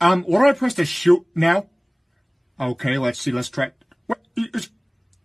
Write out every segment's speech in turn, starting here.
Um, what do I press to shoot now? Okay, let's see. Let's try. What?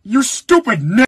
You, stupid